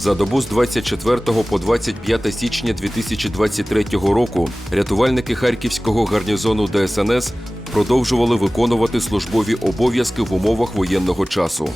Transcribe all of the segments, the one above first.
За добу з 24 по 25 січня 2023 року рятувальники Харківського гарнізону ДСНС продовжували виконувати службові обов'язки в умовах воєнного часу.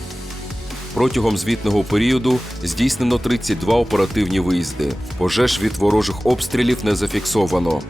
Протягом звітного періоду здійснено 32 оперативні виїзди. Пожеж від ворожих обстрілів не зафіксовано.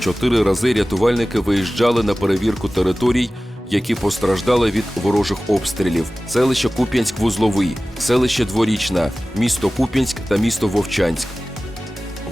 Чотири рази рятувальники виїжджали на перевірку територій, які постраждали від ворожих обстрілів: селище Куп'янськ-Вузловий, селище Дворічна, місто Куп'янськ та місто Вовчанськ.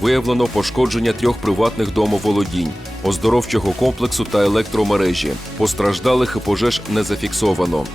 Виявлено пошкодження трьох приватних домоволодінь, оздоровчого комплексу та електромережі. Постраждалих і пожеж не зафіксовано.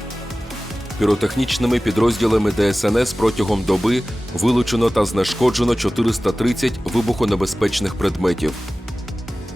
Піротехнічними підрозділами ДСНС протягом доби вилучено та знешкоджено 430 вибухонебезпечних предметів.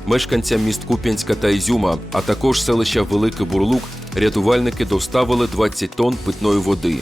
Мешканцям міст Куп'янська та Ізюма, а також селища Великий Бурлук, рятувальники доставили 20 тонн питної води.